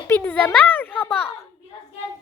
Hepinize merhaba. Biraz gel.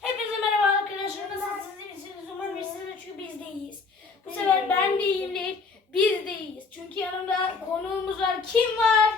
Hepinize merhaba arkadaşlar. Nasılsınız? Misiniz? Umarım iyisiniz çünkü biz de iyiyiz. Bu sefer ben de iyiyim değil, biz de iyiyiz. Çünkü yanımda konuğumuz var. Kim var?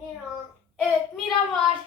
Miran. Evet, Miran var.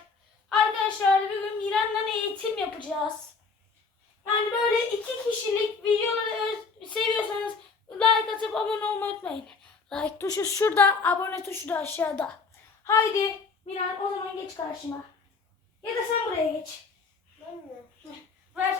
Arkadaşlar bugün Miran'la eğitim yapacağız. Yani böyle iki kişilik videoları seviyorsanız like atıp abone olmayı unutmayın. Like tuşu şurada, abone tuşu da aşağıda. Haydi Miran o zaman geç karşıma. Ya da sen buraya geç. Ben mi? Ver.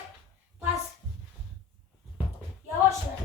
Pas. Yavaş ver.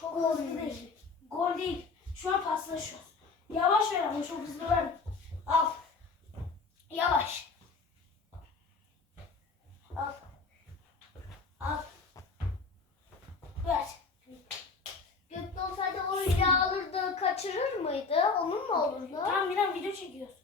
Çok hızlı değil. Gol değil. Şu an paslaşıyoruz. Yavaş ver ama çok hızlı verme. Al. Yavaş. Al. Al. Ver. Gökte olsaydı oyuncağı alırdı, kaçırır mıydı? Onun mu olurdu? Tamam Miran video çekiyoruz.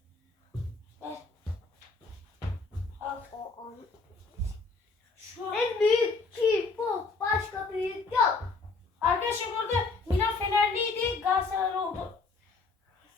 Ver. Al. O an. Şu an. En büyük ki bu. Başka büyük yok. Arkadaşlar burada Miran Fenerliydi. Galatasaray oldu.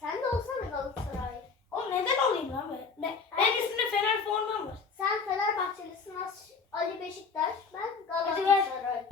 Sen de olsana Galatasaray. O neden olayım lan ben? Ben, ben üstünde Fener formam var. Sen Fenerbahçelisin, As- Ali Beşiktaş, ben Hadi ver. Galatasaray.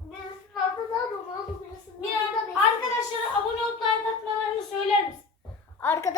Birisinin adı da Ronaldo, birisinin Miran adı da Messi. arkadaşlara abone olup like atmalarını söyler misin?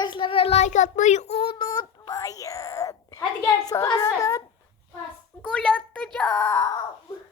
Arkadaşlara like atmayı unutmayın. Hadi gel pas ver. Sonradan Pas. gol atacağım.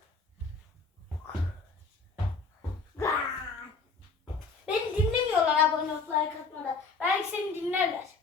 Beni dinlemiyorlar abone olup like atmadan. Belki seni dinlerler.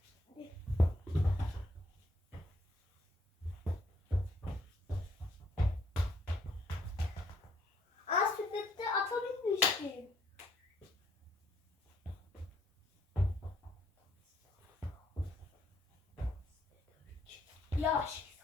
Yavaş.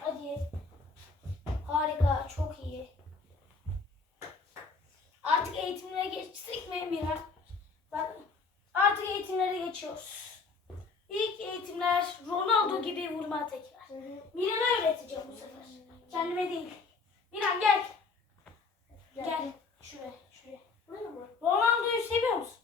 Hadi. Harika. Çok iyi. Artık eğitimlere geçtik mi Miran? Bak artık eğitimlere geçiyoruz. İlk eğitimler Ronaldo gibi vurma tekrar. Miran'a öğreteceğim bu sefer. Kendime değil. Miran gel. Gel. Şuraya. Şuraya. Böyle mı? Ronaldo'yu seviyor musun?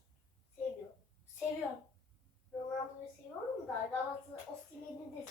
Seviyorum. Seviyorum. Ronaldo'yu seviyorum da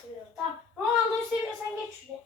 seviyorum. Tamam. Ronaldo'yu seviyorsan geç şuraya.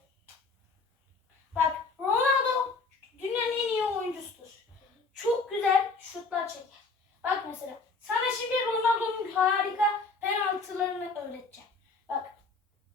Bak Ronaldo dünyanın en iyi oyuncusudur. Çok güzel şutlar çeker. Bak mesela sana şimdi Ronaldo'nun harika penaltılarını öğreteceğim. Bak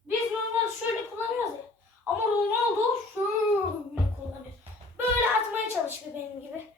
biz normal şöyle kullanıyoruz ya. Ama Ronaldo şöyle kullanıyor. Böyle atmaya çalış bir benim gibi.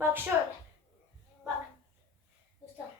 Bak şöyle. Bak. Usta.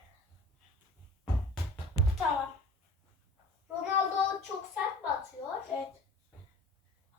Tamam. Ronaldo çok sert mi atıyor? Evet.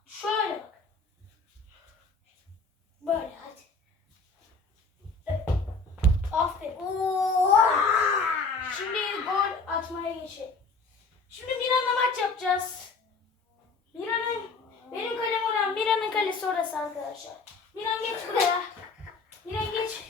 Şöyle bak. Böyle hadi. Aferin. Şimdi gol atmaya geçelim. Şimdi Miran'la maç yapacağız. Miran'ın benim kalem oran Miran'ın kalesi orası arkadaşlar. Miran geç buraya. Miran geç.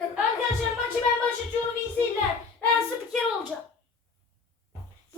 Arkadaşlar maçı ben başlatıyorum seyirler. Ben spiker olacağım.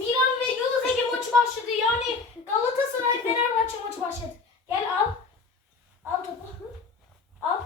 Milan ve Yıldız Ege maçı başladı. Yani Galatasaray Fenerbahçe maçı başladı. Gel al. Al topu. Al.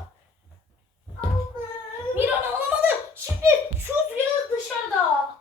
Miran alamadı. Şimdi şut Yağız dışarıda.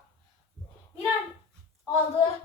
Miran aldı.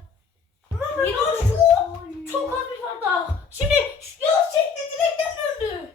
Miran şut. Çok az bir fark daha. Şimdi Yağız çekti direkten döndü.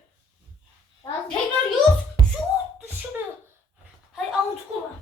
Yaz- Tekrar Yağız şut dışarı. Hay avutu kullan.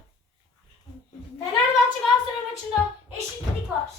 Fenerbahçe Galatasaray maçında eşitlik var.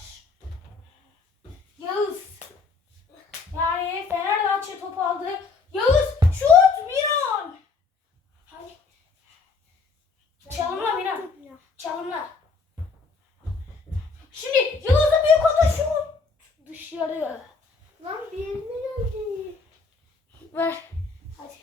Yağız. Yani Fenerbahçe top aldı. Yağız şut Miran. Hadi. Çalımla Miran. Çalımla. Şimdi Yağız'a büyük ata şut. Dışarı. Lan bir yerine geldi. Ver. Hadi.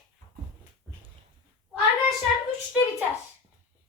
Arkadaşlar 3'te biter.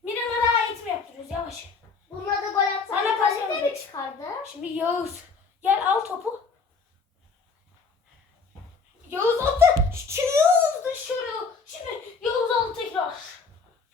Miran'a daha eğitim yaptırıyoruz yavaş. Bunlar da gol Bana atsaydı pas çıkardı? Şimdi Yağız. Gel al topu. Yağız attı. Şu Yağız dışarı. Şimdi Yağız aldı tekrar.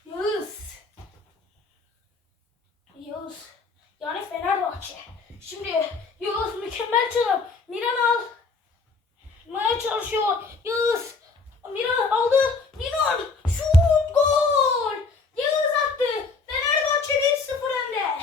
Yağız. Yağız. Yani Fenerbahçe. Şimdi Yağız mükemmel çalım. Miran al. Maya çalışıyor. Yağız. Miran aldı. Miran. Şut gol. Yağız attı. Fenerbahçe 1-0 önde.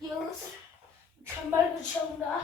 Yağız. Mükemmel bir çalım daha.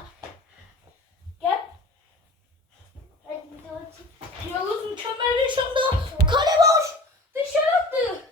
Gel. Hadi video açayım. Yağız mükemmel bir çalım daha. Kale boş. Dışarı attı.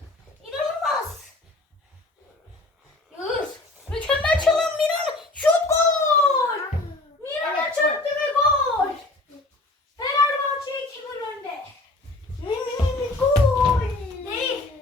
İnanılmaz. Yağız. Mükemmel çalım Miran. Şut gol. Miran'a Evet, çarptı ve gol. Fenerbahçe 2-1 önde. Gol. Değil.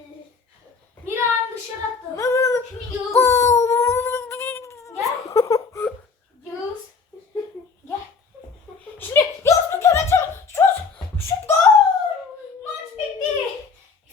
Miran dışarı attı. Şimdi Yağız. Gel. Yağız. Gel. Şimdi Yağız mükemmel çalım. Şut. Şut gol. Maç bitti.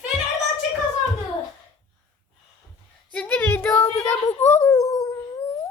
Fenerbahçe kazandı. Şimdi videomuza bakalım.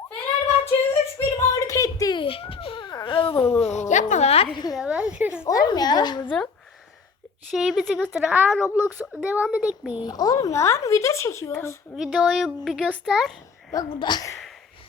Fenerbahçe 3-1 mağlup etti. Oğlum ya. Videomuzu. Şeyi bize göster. Aa Roblox devam edek mi? Oğlum lan video çekiyoruz. Videoyu bir göster. Bak burada.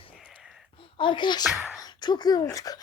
Arkadaşlar çok yorulduk.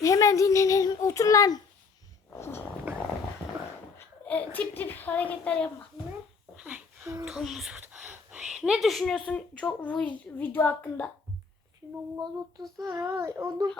Hemen dinlenelim. Otur lan. E, tip tip hareketler yapma. Ay, Toyumuz burada. Ne düşünüyorsun çok bu video hakkında?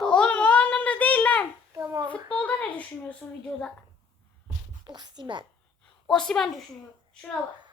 Oğlum o anlamda değil lan. Tamam. Futbolda ne düşünüyorsun videoda? Osimhen. Osimhen düşünüyor. Şuna bak.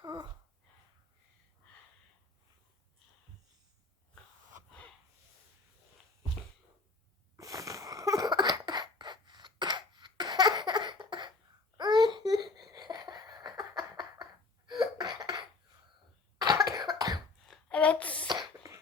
Evet.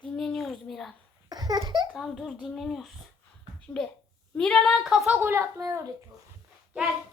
Dinleniyoruz Miran. Tamam dur dinleniyoruz. Şimdi Miran'a kafa gol atmayı öğretiyorum. Gel.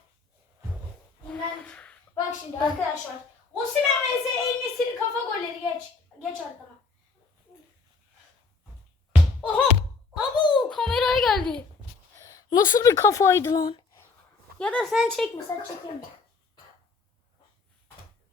Dinlendik. Bak şimdi arkadaşlar. Osimhen vs El Nesir'in kafa golleri geç. Geç arkama. Oha! Abo kameraya geldi. Nasıl bir kafaydı lan? Ya da sen çekme sen çekeme.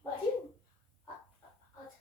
Bakayım mı? At. At.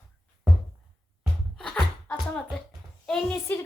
Atamadı.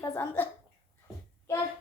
Kazandı. Gel.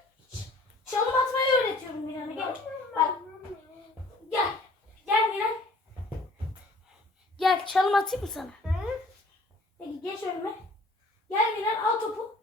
Çalım atmayı öğretiyorum Miran'a gel. Bak. Gel. Gel Miran. Gel çalım atayım mı sana? Peki geç önüme. Gel Miran al topu.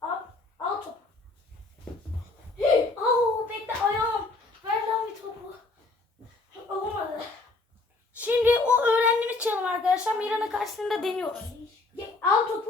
Al, al topu. Au bekle ayağım. Ver lan bir topu. Olmadı. Şimdi o öğrendiğimiz çalım arkadaşlar Miran'ın karşısında deniyoruz. Gel, al topu.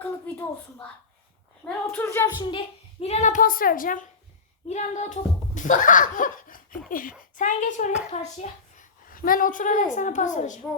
Dakikalık video olsun bari. Ben oturacağım şimdi. Miran'a pas vereceğim. Miran da top... Sen geç oraya karşıya. Ben oturarak sana pas vereceğim.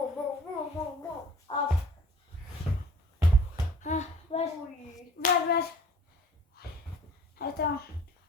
Al. Heh, ver. Ver ver. Evet tamam.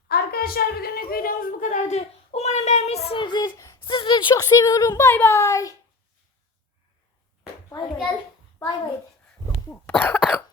Arkadaşlar bugünlük videomuz bu kadardı. Umarım beğenmişsinizdir. Sizleri çok seviyorum. Bay bay. Bay bay. Bay bay.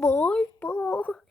Bye bye.